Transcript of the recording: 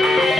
Bye.